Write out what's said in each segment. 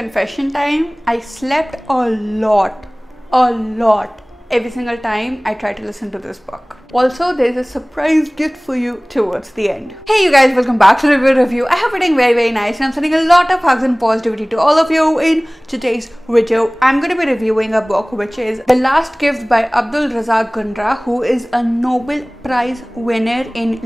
confession time. I slept a lot, a lot every single time I try to listen to this book. Also, there's a surprise gift for you towards the end. Hey you guys, welcome back to the Libro Review. I hope you're doing very very nice and I'm sending a lot of hugs and positivity to all of you in today's video. I'm going to be reviewing a book which is The Last Gift by Abdulrazak Gurnah who is a Nobel Prize winner in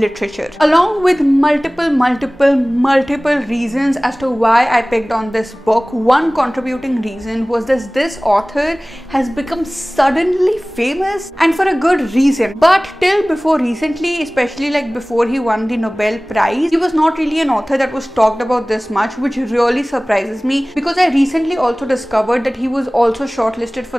literature. Along with multiple multiple multiple reasons as to why I picked on this book, one contributing reason was that this author has become suddenly famous and for a good reason. But till before recently, especially like before he won the Nobel Prize, he was not really an author that was talked about this much, which really surprises me because I recently also discovered that he was also shortlisted for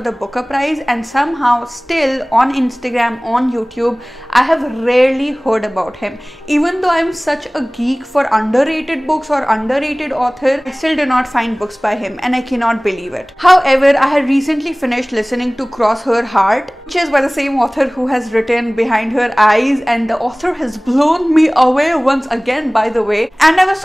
the Booker Prize and somehow still on Instagram, on YouTube, I have rarely heard about him. Even though I'm such a geek for underrated books or underrated author, I still do not find books by him and I cannot believe it. However, I had recently finished listening to Cross Her Heart, which is by the same author who has written behind her eyes and the author has blown me away once again by the way and I was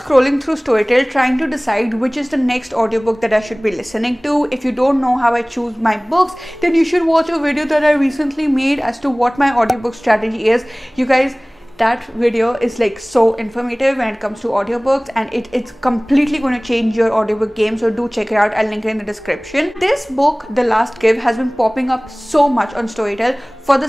scrolling through Storytel trying to decide which is the next audiobook that I should be listening to. If you don't know how I choose my books then you should watch a video that I recently made as to what my audiobook strategy is. You guys that video is like so informative when it comes to audiobooks and it, it's completely going to change your audiobook game so do check it out. I'll link it in the description. This book the last gift has been popping up so much on storytel for the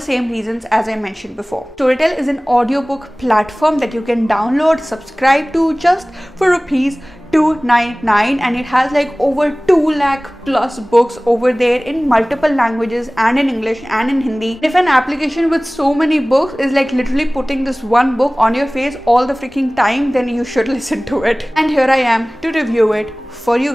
same reasons as i mentioned before. Storytel is an audiobook platform that you can download subscribe to just for rupees 299 and it has like over 2 lakh plus books over there in multiple languages and in English and in Hindi. If an application with so many books is like literally putting this one book on your face all the freaking time then you should listen to it. And here I am to review it for you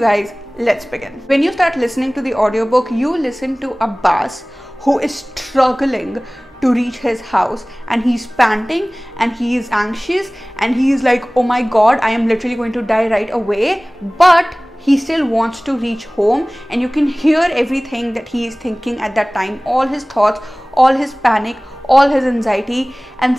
guys. Let's begin. When you start listening to the audiobook, you listen to Abbas who is struggling to reach his house. And he's panting and he is anxious and he is like oh my god i am literally going to die right away. But he still wants to reach home and you can hear everything that he is thinking at that time. All his thoughts all his panic all his anxiety. And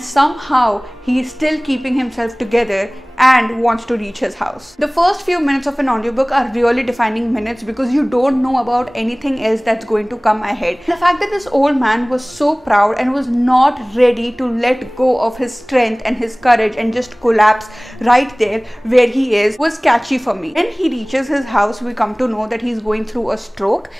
somehow he is still keeping himself together and wants to reach his house. The first few minutes of an audiobook are really defining minutes because you don't know about anything else that's going to come ahead. The fact that this old man was so proud and was not ready to let go of his strength and his courage and just collapse right there where he is was catchy for me. When he reaches his house, we come to know that he's going through a stroke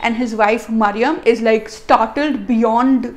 and his wife Mariam is like startled beyond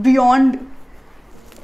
beyond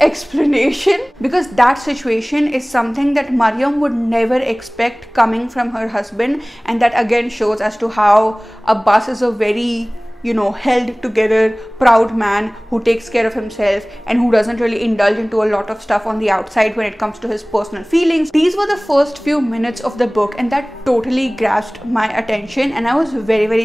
explanation because that situation is something that Mariam would never expect coming from her husband and that again shows as to how Abbas is a very you know held together proud man who takes care of himself and who doesn't really indulge into a lot of stuff on the outside when it comes to his personal feelings. These were the first few minutes of the book and that totally grasped my attention and i was very very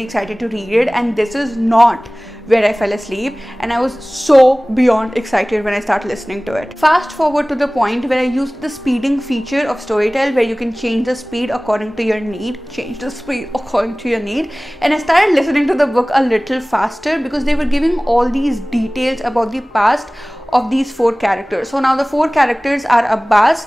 excited to read it and this is not where I fell asleep and I was so beyond excited when I started listening to it. Fast forward to the point where I used the speeding feature of Storytel where you can change the speed according to your need, change the speed according to your need and I started listening to the book a little faster because they were giving all these details about the past of these four characters. So now the four characters are Abbas,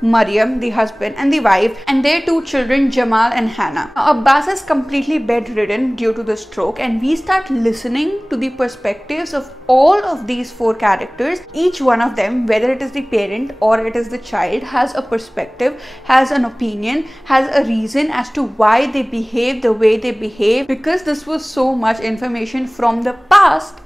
Mariam, the husband and the wife and their two children Jamal and Hannah. Now, Abbas is completely bedridden due to the stroke and we start listening to the perspectives of all of these four characters. Each one of them, whether it is the parent or it is the child, has a perspective, has an opinion, has a reason as to why they behave the way they behave because this was so much information from the past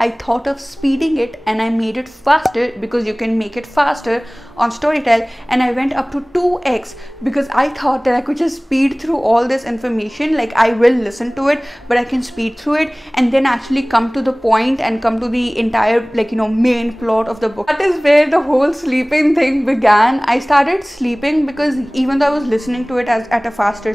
I thought of speeding it and I made it faster because you can make it faster on Storytel and I went up to 2x because I thought that I could just speed through all this information like I will listen to it but I can speed through it and then actually come to the point and come to the entire like you know main plot of the book. That is where the whole sleeping thing began. I started sleeping because even though I was listening to it as at a faster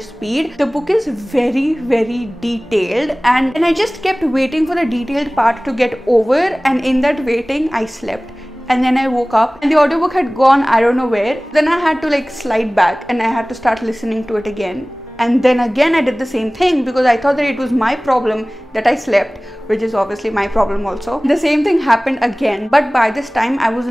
speed the book is very very detailed and, and I just kept waiting for the detailed part to get over and in that waiting I slept and then I woke up and the audiobook had gone I don't know where. Then I had to like slide back and I had to start listening to it again. And then again I did the same thing because I thought that it was my problem that I slept, which is obviously my problem also. The same thing happened again, but by this time I was a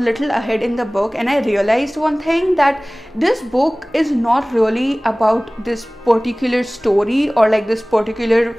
little ahead in the book and I realized one thing that this book is not really about this particular story or like this particular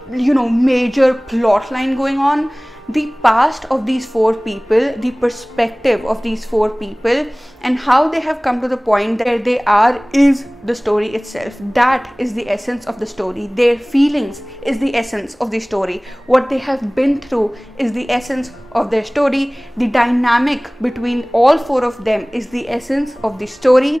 you know major plot line going on the past of these four people, the perspective of these four people, and how they have come to the point where they are is the story itself. That is the essence of the story. Their feelings is the essence of the story. What they have been through is the essence of their story. The dynamic between all four of them is the essence of the story.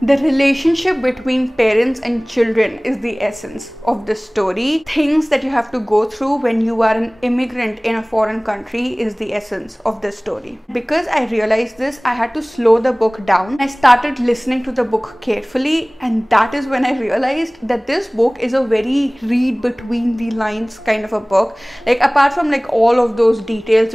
The relationship between parents and children is the essence of the story. Things that you have to go through when you are an immigrant in a foreign country country is the essence of this story. Because I realized this, I had to slow the book down. I started listening to the book carefully, and that is when I realized that this book is a very read between the lines kind of a book. Like, apart from like all of those details,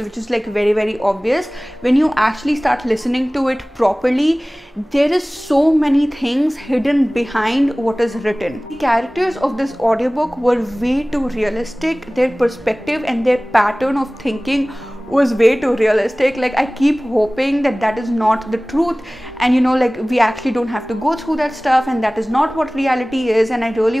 which is like very, very obvious, when you actually start listening to it properly, there is so many things hidden behind what is written. The characters of this audiobook were way too realistic. Their perspective and their pattern of thinking was way too realistic. Like i keep hoping that that is not the truth. And you know like we actually don't have to go through that stuff and that is not what reality is and i really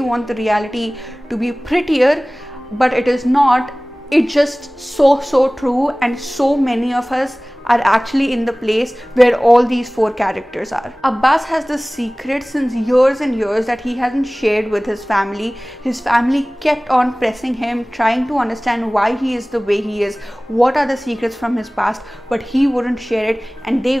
want the reality to be prettier. But it is not. It's just so so true. And so many of us are actually in the place where all these four characters are. Abbas has the secret since years and years that he hasn't shared with his family. His family kept on pressing him, trying to understand why he is the way he is, what are the secrets from his past, but he wouldn't share it and they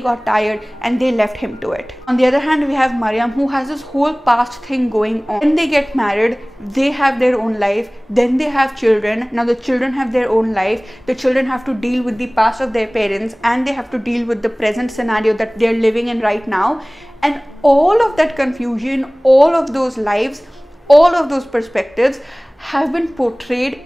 got tired and they left him to it. On the other hand, we have Mariam who has this whole past thing going on. When they get married, they have their own life, then they have children. Now the children have their own life. The children have to deal with the past of their parents and and they have to deal with the present scenario that they're living in right now. And all of that confusion all of those lives all of those perspectives have been portrayed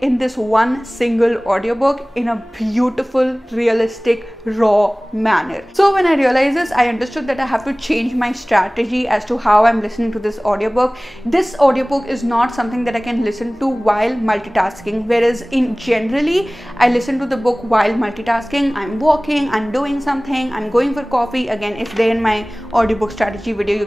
in this one single audiobook in a beautiful, realistic, raw manner. So when I realized this, I understood that I have to change my strategy as to how I'm listening to this audiobook. This audiobook is not something that I can listen to while multitasking, whereas in generally, I listen to the book while multitasking. I'm walking, I'm doing something, I'm going for coffee. Again, it's there in my audiobook strategy video, you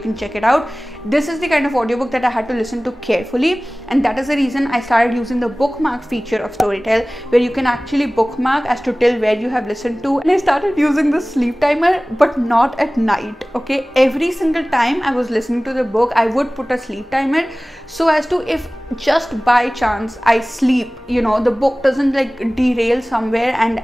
can check it out. This is the kind of audiobook that I had to listen to carefully, and that is the reason I started using the bookmark feature of Storytel where you can actually bookmark as to tell where you have listened to. And I started using the sleep timer but not at night okay? Every single time I was listening to the book I would put a sleep timer so as to if just by chance I sleep you know the book doesn't like derail somewhere and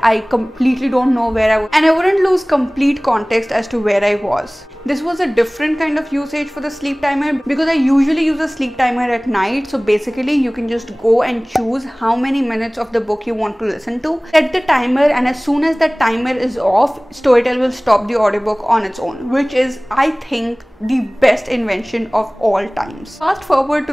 I completely don't know where I was and I wouldn't lose complete context as to where I was. This was a different kind of usage for the sleep timer because I usually use a sleep timer at night. So basically you can just go and choose how many minutes of the book you want to listen to. Set the timer and as soon as that timer is off, Storytel will stop the audiobook on its own, which is I think the best invention of all times. Fast forward to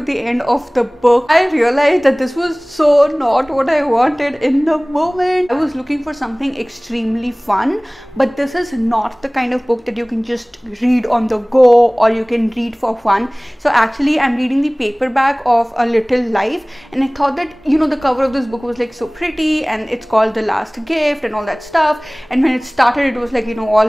the end of the book, I realized that this was so not what I wanted in the moment. I was looking for something extremely fun, but this is not the kind of book that you can just read on the go or you can read for fun. So actually I'm reading the paperback of A Little Life and I thought that, you know, the cover of this book was like so pretty and it's called The Last Gift and all that stuff. And when it started, it was like, you know, all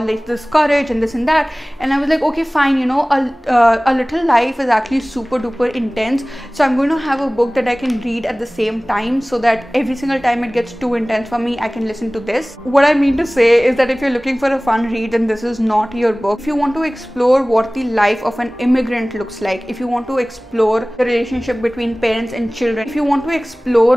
like this courage and this and that. And I was like, okay, fine, you know, a, uh, a little life is actually super duper intense so i'm going to have a book that i can read at the same time so that every single time it gets too intense for me i can listen to this what i mean to say is that if you're looking for a fun read then this is not your book if you want to explore what the life of an immigrant looks like if you want to explore the relationship between parents and children if you want to explore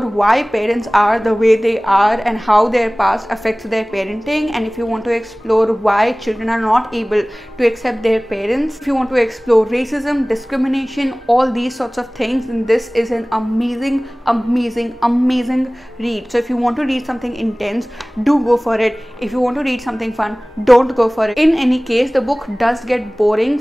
why parents are the way they are and how their past affects their parenting and if you want to explore why children are not able to accept their parents if you want to explore racism, discrimination, all these sorts of things, then this is an amazing, amazing, amazing read. So if you want to read something intense, do go for it. If you want to read something fun, don't go for it. In any case, the book does does get boring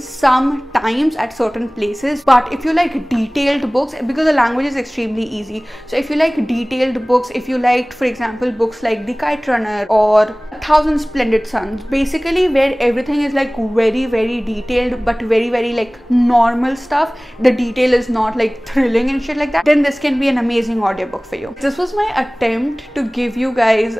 sometimes at certain places but if you like detailed books because the language is extremely easy. So if you like detailed books if you liked for example books like the kite runner or a thousand splendid suns basically where everything is like very very detailed but very very like normal stuff the detail is not like thrilling and shit like that then this can be an amazing audiobook for you. This was my attempt to give you guys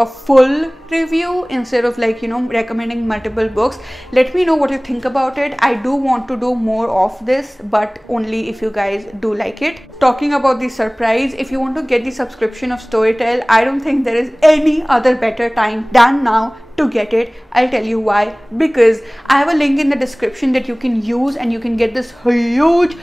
a full review instead of like you know recommending multiple books. Let me know what you think about it. I do want to do more of this but only if you guys do like it. Talking about the surprise if you want to get the subscription of storytel i don't think there is any other better time than now to get it. I'll tell you why. Because i have a link in the description that you can use and you can get this huge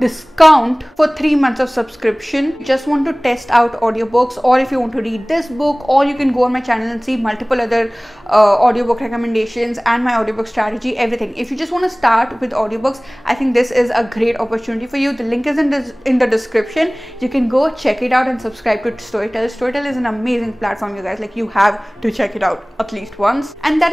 discount for three months of subscription. Just want to test out audiobooks or if you want to read this book or you can go on my channel and see multiple other uh, audiobook recommendations and my audiobook strategy everything. If you just want to start with audiobooks i think this is a great opportunity for you. The link is in this in the description. You can go check it out and subscribe to storytel. Storytel is an amazing platform you guys. Like you have to check it out at least once. And that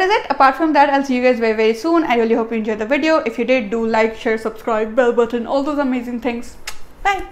is it. Apart from that i'll see you guys very very soon. I really hope you enjoyed the video. If you did do like share subscribe bell button all those amazing things. Bye